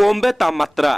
কমবে তাপমাত্রা।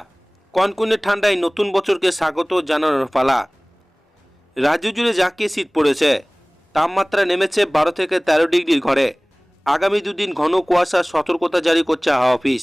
কনকনে ঠান্ডায় নতুন বছরকে স্বাগত জানানোর পালা। রাজ্য জুড়ে জাঁকিয়ে শীত পড়েছে, তাপমাত্রা নেমেছে বারো থেকে তেরো ডিগ্রির ঘরে। আগামী দুদিন ঘন কুয়াশার সতর্কতা জারি করছে হাওয়া অফিস।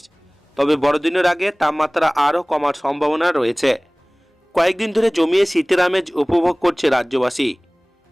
তবে বড়দিনের আগে তাপমাত্রা আরও কমার সম্ভাবনা রয়েছে। কয়েকদিন ধরে জমিয়ে শীতের আমেজ উপভোগ করছে রাজ্যবাসী।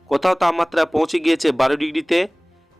কোথাও তাপমাত্রা পৌঁছে গিয়েছে বারো ডিগ্রিতে,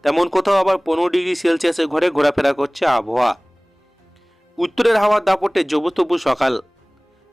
তেমন কোথাও আবার পনেরো ডিগ্রি সেলসিয়াসের ঘরে ঘোরাফেরা করছে আবহাওয়া। উত্তরের হাওয়ার দাপটে জবুতবু সকাল।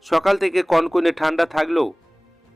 সকাল থেকে কনকনে ঠান্ডা থাকলেও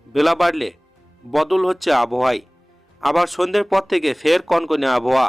বেলা বাড়লে বদল হচ্ছে আবহাওয়ায় আবার সন্ধ্যের পর থেকে ফের কনকনে আবহাওয়া।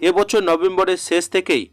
এবছর নভেম্বরের শেষ থেকেই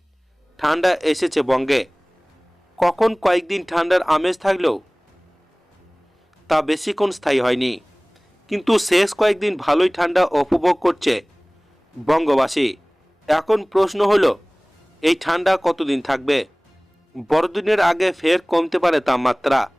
ঠান্ডা এসেছে বঙ্গে। কখন কয়েকদিন ঠান্ডার আমেজ থাকলেও তা বেশিক্ষণ স্থায়ী হয়নি। কিন্তু শেষ কয়েকদিন ভালোই ঠান্ডা উপভোগ করছে বঙ্গবাসী। এখন প্রশ্ন হলো, এই ঠান্ডা কতদিন থাকবে? বড়দিনের আগে ফের কমতে পারে তাপমাত্রা।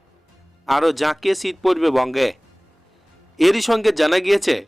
আরও জাঁকিয়ে শীত পড়বে বঙ্গে। এরই সঙ্গে জানা গিয়েছে,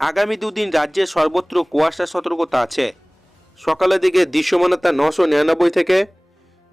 আগামী দুদিন রাজ্যে সর্বত্র কুয়াশা সতর্কতা আছে। সকালের দিকে দৃশ্যমানতা নশো নিরানব্বই থেকে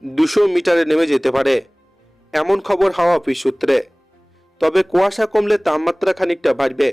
দুশো মিটারে নেমে যেতে পারে। এমন খবর হাওয়া অফিস সূত্রে। তবে কুয়াশা কমলে তাপমাত্রা খানিকটা বাড়বে।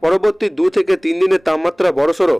পরবর্তী দু থেকে তিন দিনের তাপমাত্রা বড়সড়,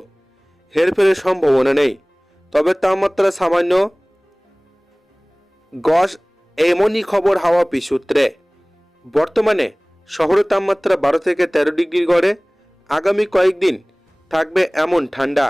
হেরফেরের সম্ভাবনা নেই। তবে তাপমাত্রা সামান্য গস এমনই খবর হাওয়া অফিস সূত্রে বর্তমানে শহরের তাপমাত্রা বারো থেকে তেরো ডিগ্রি গড়ে, আগামী কয়েকদিন থাকবে এমন ঠান্ডা।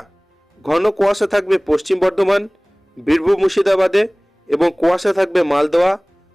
ঘন কুয়াশা থাকবে পশ্চিম বর্ধমান, বীরভূম, মুর্শিদাবাদে এবং কুয়াশা থাকবে মালদোয়া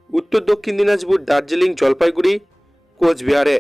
উত্তর দক্ষিণ দিনাজপুর, দার্জিলিং, জলপাইগুড়ি, কোচবিহারে।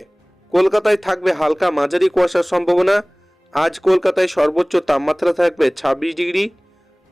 কলকাতায় থাকবে হালকা মাঝারি কুয়াশার সম্ভাবনা। আজ কলকাতায় সর্বোচ্চ তাপমাত্রা থাকবে ছাব্বিশ ডিগ্রি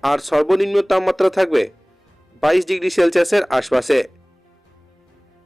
আর সর্বনিম্ন তাপমাত্রা থাকবে বাইশ ডিগ্রি সেলসিয়াসের আশপাশে।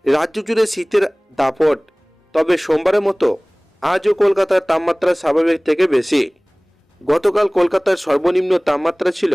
রাজ্য জুড়ে শীতের দাপট, তবে সোমবারের মতো আজও কলকাতার তাপমাত্রা স্বাভাবিক থেকে বেশি। গতকাল কলকাতার সর্বনিম্ন তাপমাত্রা ছিল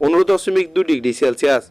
পনেরো দশমিক দু ডিগ্রি সেলসিয়াস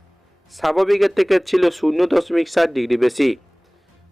স্বাভাবিকের থেকে ছিল শূন্য দশমিক সাত ডিগ্রি বেশি।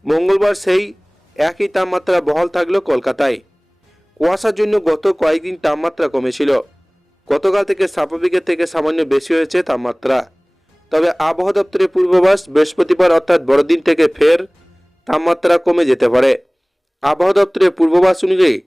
মঙ্গলবার সেই একই তাপমাত্রা বহাল থাকল কলকাতায়। কুয়াশার জন্য গত কয়েকদিন তাপমাত্রা কমেছিল। গতকাল থেকে স্বাভাবিকের থেকে সামান্য বেশি হয়েছে তাপমাত্রা। তবে আবহাওয়া দপ্তরের পূর্বাভাস বৃহস্পতিবার অর্থাৎ বড়দিন থেকে ফের তাপমাত্রা কমে যেতে পারে। আবহাওয়া দপ্তরের পূর্বাভাস অনুযায়ী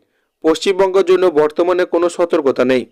পশ্চিমবঙ্গের জন্য বর্তমানে কোনো সতর্কতা নেই।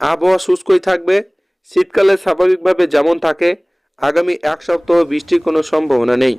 আবহাওয়া শুষ্কই থাকবে, শীতকালে স্বাভাবিকভাবে যেমন থাকে, আগামী এক সপ্তাহ বৃষ্টির কোনো সম্ভাবনা নেই।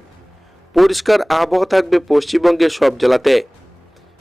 পরিষ্কার আবহাওয়া থাকবে পশ্চিমবঙ্গের সব জেলাতে।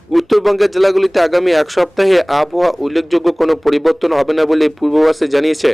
উত্তরবঙ্গের জেলাগুলিতে আগামী এক সপ্তাহে আবহাওয়া উল্লেখযোগ্য কোনো পরিবর্তন হবে না বলে পূর্বাভাসে জানিয়েছে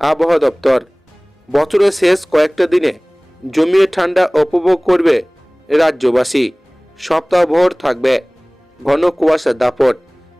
আবহাওয়া দপ্তর। বছরের শেষ কয়েকটা দিনে জমিয়ে ঠান্ডা উপভোগ করবে রাজ্যবাসী। সপ্তাহভর থাকবে ঘন কুয়াশা দাপট।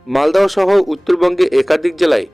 মালদহ সহ উত্তরবঙ্গে একাধিক জেলায়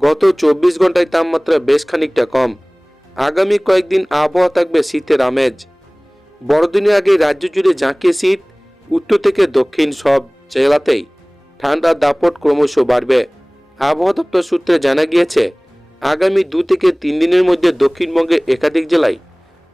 গত চব্বিশ ঘন্টায় তাপমাত্রা বেশ খানিকটা কম। আগামী কয়েকদিন আবহাওয়া থাকবে শীতের আমেজ। বড়দিনের আগে রাজ্য জুড়ে জাঁকিয়ে শীত, উত্তর থেকে দক্ষিণ সব জেলাতেই ঠান্ডার দাপট ক্রমশ বাড়বে। আবহাওয়া দপ্তর সূত্রে জানা গিয়েছে আগামী দু থেকে তিন দিনের মধ্যে দক্ষিণবঙ্গের একাধিক জেলায়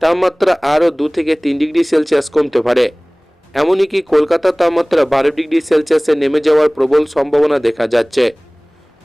তাপমাত্রা আরও দু থেকে তিন ডিগ্রি সেলসিয়াস কমতে পারে। এমনকি কলকাতার তাপমাত্রা বারো ডিগ্রি সেলসিয়াসে নেমে যাওয়ার প্রবল সম্ভাবনা দেখা যাচ্ছে।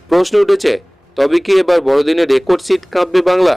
প্রশ্ন উঠেছে, তবে কি এবার বড়দিনে রেকর্ড শীত কাঁপবে বাংলা?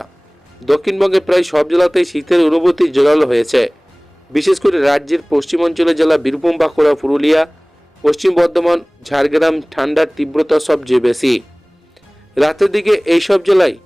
দক্ষিণবঙ্গে প্রায় সব জেলাতেই শীতের অনুভূতি জোরালো হয়েছে। বিশেষ করে রাজ্যের পশ্চিমাঞ্চলের জেলা বীরভূম, বাঁকুড়া, পুরুলিয়া, পশ্চিম বর্ধমান, ঝাড়গ্রাম, ঠান্ডার তীব্রতা সবচেয়ে বেশি। রাতের দিকে এইসব জেলায়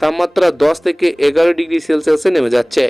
তাপমাত্রা দশ থেকে এগারো ডিগ্রি সেলসিয়াসে নেমে যাচ্ছে।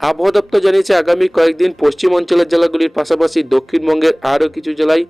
আবহাওয়া দপ্তর জানিয়েছে, আগামী কয়েকদিন পশ্চিম অঞ্চলের জেলাগুলির পাশাপাশি দক্ষিণবঙ্গের আরও কিছু জেলায়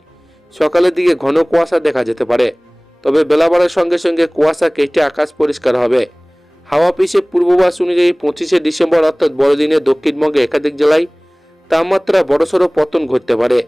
সকালের দিকে ঘন কুয়াশা দেখা যেতে পারে। তবে বেলা বাড়ার সঙ্গে সঙ্গে কুয়াশা কেটে আকাশ পরিষ্কার হবে। হাওয়া অফিসের পূর্ববাস অনুযায়ী পঁচিশে ডিসেম্বর, অর্থাৎ বড়দিনে দক্ষিণবঙ্গে একাধিক জেলায় তাপমাত্রা বড়সড় পতন ঘটতে পারে।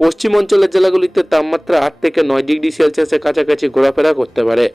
পশ্চিম অঞ্চলের জেলাগুলিতে তাপমাত্রা আট থেকে নয় ডিগ্রি সেলসিয়াসের কাছাকাছি ঘোরাফেরা করতে পারে।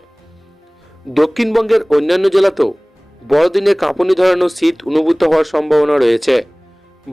দক্ষিণবঙ্গের অন্যান্য জেলাতেও বড়দিনে কাঁপুনি ধরানো শীত অনুভূত হওয়ার সম্ভাবনা রয়েছে।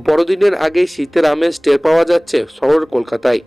বড়দিনের আগে শীতের আমেজ টের পাওয়া যাচ্ছে শহর কলকাতায়।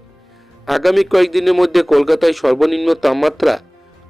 আগামী কয়েকদিনের মধ্যে কলকাতায় সর্বনিম্ন তাপমাত্রা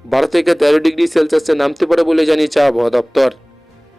বারো থেকে তেরো ডিগ্রি সেলসিয়াসে নামতে পারে বলে জানিয়েছে আবহাওয়া দপ্তর।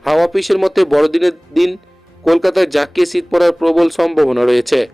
হাওয়া অফিসের মতে, বড়দিনের দিন কলকাতায় জাঁকিয়ে শীত পড়ার প্রবল সম্ভাবনা রয়েছে।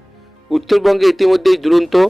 উত্তরবঙ্গে ইতিমধ্যেই দুরন্ত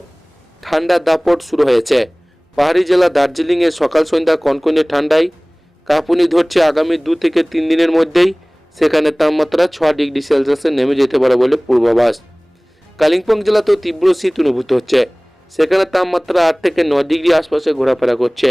ঠান্ডা দাপট শুরু হয়েছে। পাহাড়ি জেলা দার্জিলিংয়ে সকাল সন্ধ্যা কনকনে ঠান্ডায় কাঁপুনি ধরছে আগামী দু থেকে তিন দিনের মধ্যেই। সেখানে তাপমাত্রা ছ ডিগ্রি সেলসিয়াসে নেমে যেতে পারে বলে পূর্বাভাস। কালিম্পং জেলাতেও তীব্র শীত অনুভূত হচ্ছে। সেখানে তাপমাত্রা আট থেকে নয় ডিগ্রি আশপাশে ঘোরাফেরা করছে।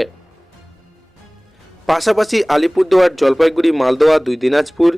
পাশাপাশি আলিপুরদুয়ার, জলপাইগুড়ি, মালদোয়া, দুই দিনাজপুর,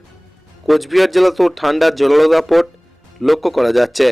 কোচবিহার জেলাতেও ঠান্ডার জলদাপট লক্ষ্য করা যাচ্ছে।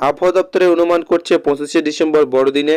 আবহাওয়া দপ্তরে অনুমান করছে পঁচিশে ডিসেম্বর বড়দিনে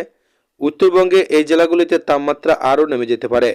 উত্তরবঙ্গে এই জেলাগুলিতে তাপমাত্রা আরও নেমে যেতে পারে।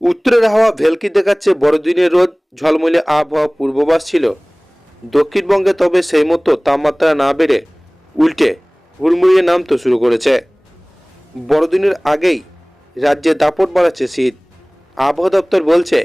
উত্তরের হাওয়া ভেলকি দেখাচ্ছে বড়দিনের রোদ, ঝলমলে আবহাওয়া পূর্বাভাস ছিল। দক্ষিণবঙ্গে তবে সেই মতো তাপমাত্রা না বেড়ে উল্টে হুড়মুড়িয়ে নামতে শুরু করেছে। বড়দিনের আগেই রাজ্যে দাপট বাড়াচ্ছে শীত। আবহাওয়া দপ্তর বলছে,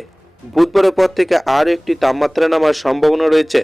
বুধবারের পর থেকে আরও একটি তাপমাত্রা নামার সম্ভাবনা রয়েছে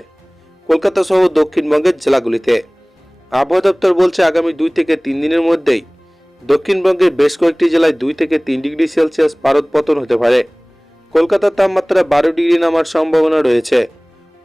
কলকাতা সহ দক্ষিণবঙ্গের জেলাগুলিতে। আবহাওয়া দপ্তর বলছে আগামী দুই থেকে তিন দিনের মধ্যেই দক্ষিণবঙ্গের বেশ কয়েকটি জেলায় দুই থেকে তিন ডিগ্রি সেলসিয়াস পারদ পতন হতে পারে। কলকাতার তাপমাত্রা বারো ডিগ্রি নামার সম্ভাবনা রয়েছে।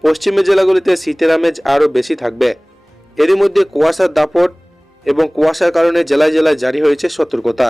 পশ্চিমের জেলাগুলিতে শীতের আমেজ আরও বেশি থাকবে। এরই মধ্যে কুয়াশার দাপট এবং কুয়াশার কারণে জেলায় জেলায় জারি হয়েছে সতর্কতা।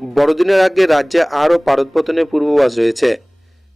বড়দিনের আগে রাজ্যে আরও পারদ পতনের পূর্বাভাস রয়েছে।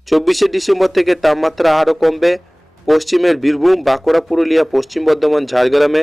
চব্বিশে ডিসেম্বর থেকে তাপমাত্রা আরও কমবে। পশ্চিমের বীরভূম, বাঁকুড়া, পুরুলিয়া, পশ্চিম বর্ধমান, ঝাড়গ্রামে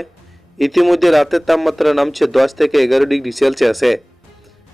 ইতিমধ্যে রাতের তাপমাত্রা নামছে দশ থেকে এগারো ডিগ্রি সেলসিয়াসে।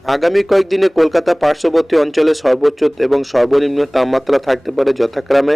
আগামী কয়েকদিনে কলকাতা পার্শ্ববর্তী অঞ্চলে সর্বোচ্চ এবং সর্বনিম্ন তাপমাত্রা থাকতে পারে যথাক্রমে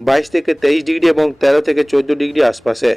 বাইশ থেকে তেইশ ডিগ্রি এবং তেরো থেকে চোদ্দ ডিগ্রি আশপাশে।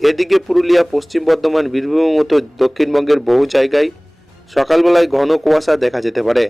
এদিকে পুরুলিয়া, পশ্চিম বর্ধমান, বীরভূমের মতো দক্ষিণবঙ্গের বহু জায়গায় সকালবেলায় ঘন কুয়াশা দেখা যেতে পারে।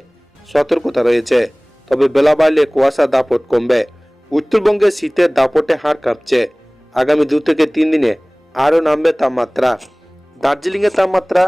সতর্কতা রয়েছে। তবে বেলা বাড়লে কুয়াশা দাপট কমবে। উত্তরবঙ্গে শীতের দাপটে হাড় কাঁপছে। আগামী দু থেকে তিন দিনে আরও নামবে তাপমাত্রা। দার্জিলিংয়ের তাপমাত্রা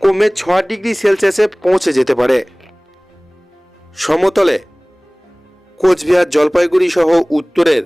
কমে ছ ডিগ্রি সেলসিয়াসে পৌঁছে যেতে পারে। সমতলে কোচবিহার, জলপাইগুড়ি সহ উত্তরের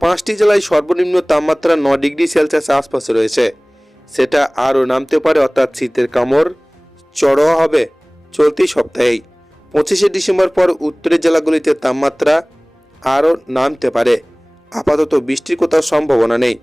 পাঁচটি জেলায় সর্বনিম্ন তাপমাত্রা ন ডিগ্রি সেলসিয়াস আশপাশে রয়েছে। সেটা আরও নামতে পারে, অর্থাৎ শীতের কামড় চড়োয়া হবে চলতি সপ্তাহেই। পঁচিশে ডিসেম্বর পর উত্তরের জেলাগুলিতে তাপমাত্রা আরও নামতে পারে। আপাতত বৃষ্টির কোথাও সম্ভাবনা নেই।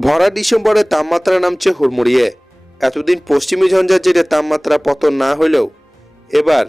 ভরা ডিসেম্বরে তাপমাত্রা নামছে হুড়মুড়িয়ে। এতদিন পশ্চিমী ঝঞ্ঝার জেরে তাপমাত্রা পতন না হলেও এবার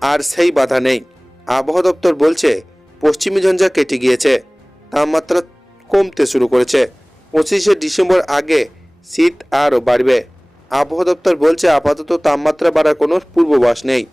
আর সেই বাধা নেই। আবহাওয়া দপ্তর বলছে, পশ্চিমী ঝঞ্ঝা কেটে গিয়েছে। তাপমাত্রা কমতে শুরু করেছে। পঁচিশে ডিসেম্বর আগে শীত আরও বাড়বে। আবহাওয়া দপ্তর বলছে, আপাতত তাপমাত্রা বাড়ার কোনো পূর্বাভাস নেই।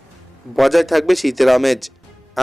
বজায় থাকবে শীতের আমেজ।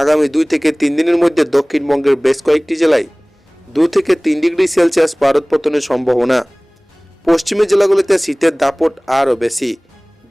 আগামী দুই থেকে তিন দিনের মধ্যে দক্ষিণবঙ্গের বেশ কয়েকটি জেলায় দু থেকে তিন ডিগ্রি সেলসিয়াস পারদ পতনের সম্ভাবনা। পশ্চিমের জেলাগুলিতে শীতের দাপট আরও বেশি।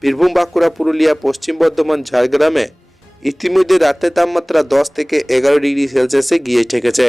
বীরভূম, বাঁকুড়া, পুরুলিয়া, পশ্চিম বর্ধমান, ঝাড়গ্রামে ইতিমধ্যে রাতের তাপমাত্রা দশ থেকে এগারো ডিগ্রি সেলসিয়াসে গিয়ে ঠেকেছে।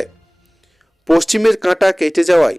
পশ্চিমের কাঁটা কেটে যাওয়ায়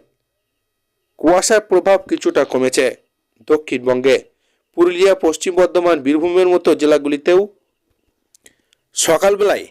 কুয়াশার প্রভাব কিছুটা কমেছে দক্ষিণবঙ্গে। পুরুলিয়া, পশ্চিম বর্ধমান, বীরভূমের মতো জেলাগুলিতেও সকালবেলায়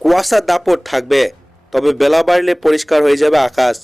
কুয়াশার দাপট থাকবে, তবে বেলা বাড়লে পরিষ্কার হয়ে যাবে আকাশ।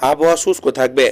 আবহাওয়া শুষ্ক থাকবে।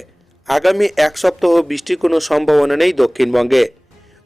আগামী এক সপ্তাহ বৃষ্টির কোনো সম্ভাবনা নেই দক্ষিণবঙ্গে।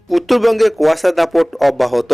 উত্তরবঙ্গে কুয়াশা দাপট অব্যাহত।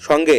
সঙ্গে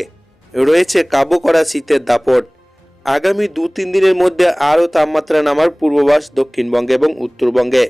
রয়েছে কাবু করা শীতের দাপট। আগামী দু তিন দিনের মধ্যে আরও তাপমাত্রা নামার পূর্বাভাস দক্ষিণবঙ্গে এবং উত্তরবঙ্গে।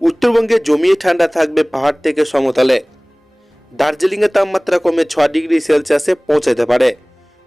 উত্তরবঙ্গে জমিয়ে ঠান্ডা থাকবে পাহাড় থেকে সমতলে। দার্জিলিংয়ের তাপমাত্রা কমে ছ ডিগ্রি সেলসিয়াসে পৌঁছাতে পারে।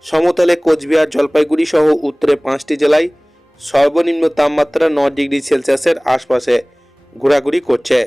সমতলে কোচবিহার, জলপাইগুড়ি সহ উত্তরে পাঁচটি জেলায় সর্বনিম্ন তাপমাত্রা ন ডিগ্রি সেলসিয়াসের আশপাশে ঘোরাঘুরি করছে।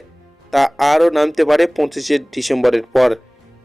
তা আরও নামতে পারে পঁচিশে ডিসেম্বরের পর।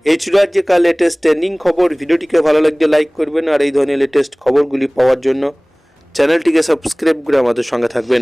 এই ছিল আজকের লেটেস্ট ট্রেন্ডিং খবর। ভিডিওটিকে ভালো লাগলে লাইক করবেন। আর এই ধরনের লেটেস্ট খবরগুলি পাওয়ার জন্য চ্যানেলটিকে সাবস্ক্রাইব করে আমাদের সঙ্গে থাকবেন।